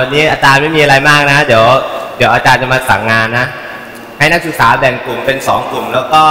วันนี้อาจารย์ไม่มีอะไรมากนะ เดี๋ยวเดี๋ยวอาจารย์จะมาสั่งงานนะ ให้นักศึกษาแบ่งกลุ่มเป็นสองกลุ่ม แล้วก็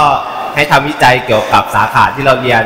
ให้ทำวิจัยเกี่ยวกับสาขาที่เราเรียน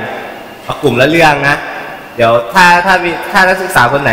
เอากลุ่มละเรื่องนะ เดี๋ยวถ้าถ้ามีถ้านักศึกษาคนไหน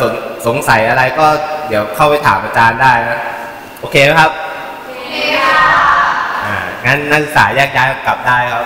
สงสงสัยอะไรก็เดี๋ยวเข้าไปถามอาจารย์ได้นะ โอเคไหมครับโอเคค่ะอ่างั้นนักศึกษาแยกย้ายกลับได้ครับ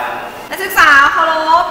นักศึกษาเคารพ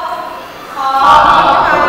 ขอค่ะเฮ้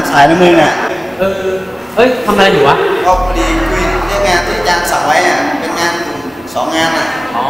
มาสายนะมึงอะเออเฮ้ยทำอะไรอยู่วะ ก็พอดีคุยเรื่องงานที่อาจารย์สั่งไว้อะเป็นงานกลุ่มสองงานอะอ๋อ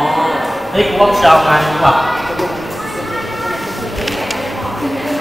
เฮ้ยกูว่าจะเอางานดีกว่า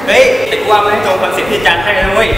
เฮ้ยแต่กูว่ามันไม่ตรงคอนเซ็ปต์ที่อาจารย์ให้เลยนะเว้ย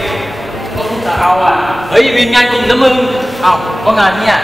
ก็กูจะเอาอะ เฮ้ยวินงานกลุ่มนะมึง เอ้าก็งานเนี่ย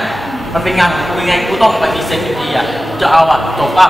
มันเป็นงานของกูยังไงกูต้องไปพรีเซนต์อยู่ดีอะกูจะเอาอะจบป่ะ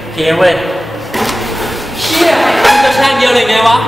โอเคเว้ยเชี่ยมึงจะแช่งเดียวเลยไงวะ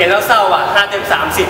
ห็นแล้วเศร้าอะห้าเต็มสามสิบ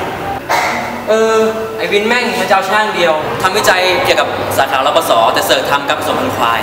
เออ ไอวินแม่งมันจะเอาช่างเดียวทำวิจัยเกี่ยวกับสาขารปศแต่เสิร์ฟทำกับผสมพันธุ์ควาย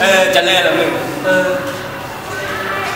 เออจะเลิกแล้วมึง เออ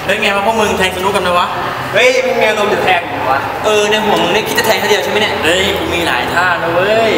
เฮ้ยไงวะพวกมึงแทงสนุกกันไหมวะ เฮ้ยมึงมีอารมณ์จะแทงอยู่วะ เออในห่วงมึงนี่คิดจะแทงแค่เดียวใช่ไหมเนี่ย เฮ้ยกูมีหลายท่านะเว้ย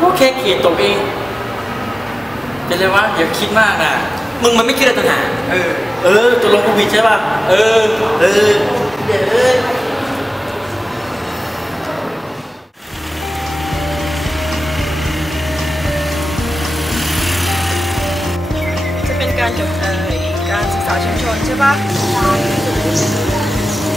โอเคขีดตกเอง เป็นไรวะอย่าคิดมากนะมึงมันไม่คิดอะไรต่างหากเออ เออตกลงกูผิดใช่ป่ะ เออ เออ เดี๋ยวเอ้ยจะเป็นการจบเอ่อการศึกษาชุมชนใช่ปะ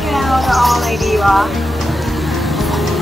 แกเราจะเอาอะไรดีวะ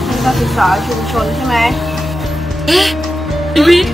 เป็นการศึกษาชุมชนใช่ไหมเอ๊ะอีวิน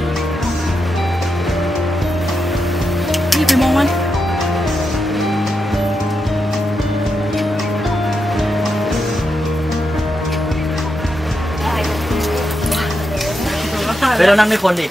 ฮ้ยเรานั่งด้วยคนดิ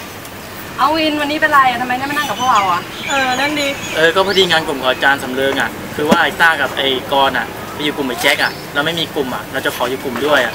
เอาวินวันนี้เป็นไรอะทำไมไม่มานั่งกับพวกเราอะเออ นั่นดี เออ ก็พอดีงานกลุ่มของอาจารย์สำเริงอะ คือว่าไอ้ต้ากับไอ้กรณ์อะไปอยู่กลุ่มไอ้แจ็คอะ เราไม่มีกลุ่มอะ เราจะขออยู่กลุ่มด้วยอะ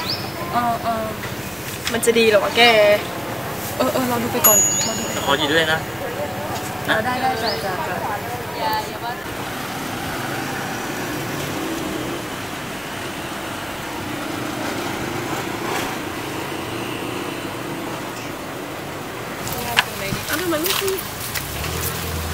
เออเออมันจะดีเหรอวะแก เออเออเราดูไปก่อนเราดูจะขออยู่ด้วยนะ เออได้ได้จ้ะจ้ะจ้ะ เอาทำไมไม่คุย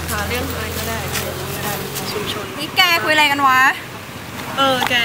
หาเรื่องอะไรก็ได้เรื่องอะไรก็ได้ชุมชนนี่แกคุยอะไรกันวะ เออแก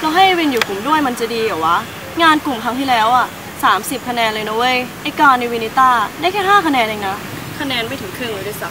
เราให้วินอยู่กลุ่มด้วยมันจะดีเหรอวะ งานกลุ่มครั้งที่แล้วอะ30 คะแนนเลยนะเว้ย ไอการในวินิต้าได้แค่ 5 คะแนนเองนะ คะแนนไม่ถึงครึ่งเลยด้วยซ้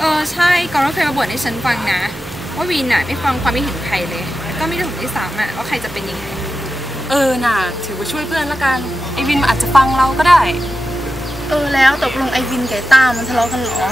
เออ ใช่ก่อนก็เคยมาบ่นให้ฉันฟังนะ ว่าวินอะไม่ฟังความคิดเห็นใครเลยแล้วก็ไม่ได้ถึงที่สามอะว่าใครจะเป็นยังไง เออ น่ะ ถือว่าช่วยเพื่อนละกัน ไอวินมันอาจจะฟังเราก็ได้ำเออแล้วตกลงไอวินไก่ต้ามันทะเลาะกันเหรอ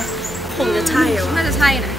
คงจะใช่เหรอน่าจะใช่นะ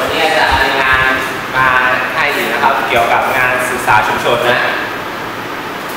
วันนี้อาจารย์มีงานมาให้อีกนะครับเกี่ยวกับงานศึกษาชุมชนนะ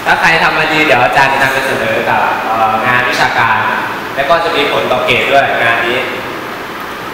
ถ้าใครทำมาดีเดี๋ยวอาจารย์จะนำไปเสนอกับเอ่องาน วิชาการ แล้วก็จะมีผลต่อเกรดด้วยงานนี้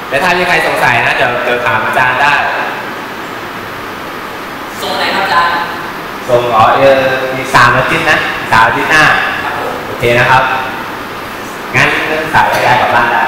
และถ้ามีใครสงสัยนะเดี๋ยวเดี๋ยวถามอาจารย์ได้ส่งไหนครับอาจารย์ส่งอ๋อเออมีสามอาทิตย์นะสามอาทิตย์หน้าโอเคนะครับ งั้นนักศึกษาจะย้ายกลับบ้านได้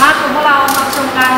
มากลุ่มพวกเรามาประชุมกัน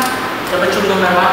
จะประชุมตรงไหนวะ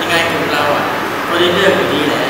ยังไงกลุ่มเราอะ ก็ได้เลือกอยู่ดีแหละ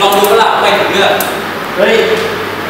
ลองดูก็ล่ะไม่ถึงเลือกเฮ้ย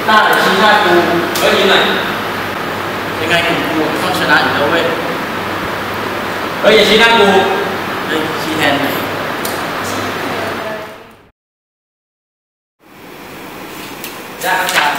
หน้าชี้หน้ากูเฮ้ยยืนหน่อยยังไงกลุ่มกูต้องชนะอยู่แล้วเว้ย เฮ้ยอย่าชี้หน้ากู เฮ้ยชี้แทนไหนจ้าอาจารย์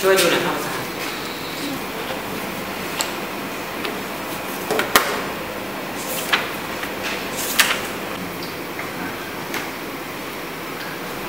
ช่วยดูหน่อยครับอาจารย์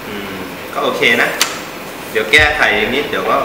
อืมก็โอเคนะ เดี๋ยวแก้ไขอีกนิดเดี๋ยวก็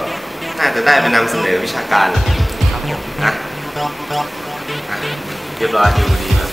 น่าจะได้ไปนำเสนอวิชาการครับผมนะอะเรียบร้อยอยู่ดีครับ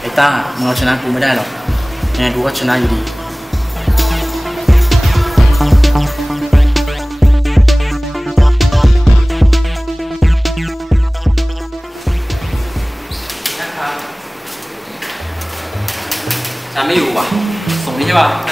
ไอ้ต้ามึงเอาชนะกูไม่ได้หรอกยังไงกูก็ชนะอยู่ดี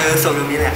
ออส่งตรงนี้แหละ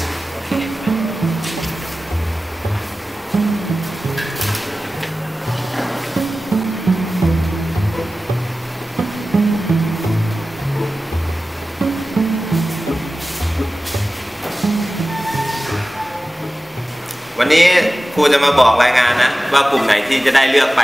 วันนี้ครูจะมาบอกรายงานนะ ว่ากลุ่มไหนที่จะได้เลือกไป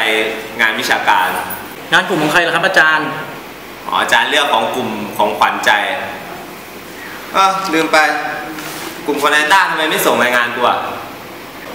งานวิชาการ งานกลุ่มของใครล่ะครับอาจารย์อ๋ออาจารย์เลือกของกลุ่มของขวัญใจ เออลืมไป กลุ่มคนไอต้าทำไมไม่ส่งรายงานกูอะ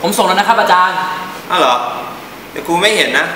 ผมส่งแล้วนะครับอาจารย์อ้าวเหรอแต่ครูไม่เห็นนะ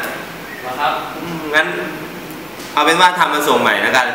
ครับอืมงั้น เอาเป็นว่าทำมาส่งใหม่แล้วกัน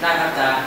ได้ครับอาจารย์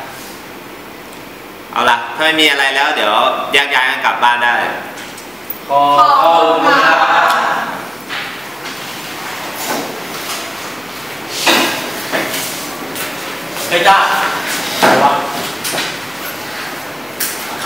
เอาล่ะถ้าไม่มีอะไรแล้ว เดี๋ยวแยกย้ายกันกลับบ้านได้ ขอบคุณครับเฮ้ยต้าอะไรวะ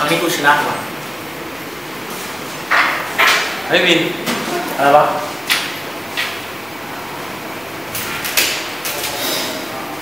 ครั้งนี้กูชนะว่ะเฮ้ยวิน อะไรวะ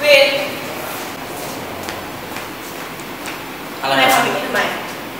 วินอะไรนายวะทำอย่างนี้ทำไม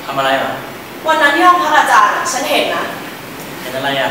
ทำอะไรอะวันนั้นที่ห้องพักอาจารย์อะฉันเห็นนะ เห็นอะไรอะ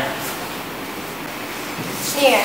นี่ไง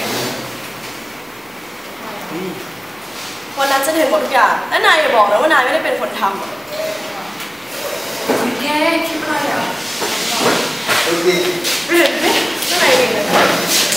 วันนั้นฉันเห็นหมดทุกอย่าง และนายอย่าบอกนะว่านายไม่ได้เป็นคนทำอะ แย่คิดอะไรอะดูดิไม่เห็น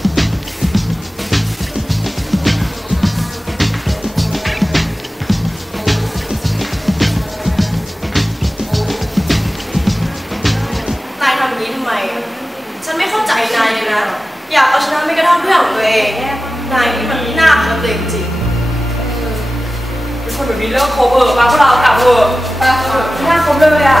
เป็นคนแบบนี้เลิกคบเออมาพวกเรากลับเออไปเถอะไม่น่าคบเลยอะ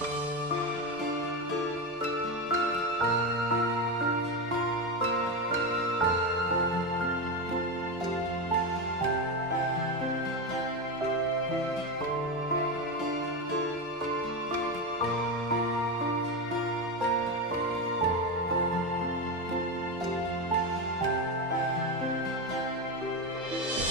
Bye.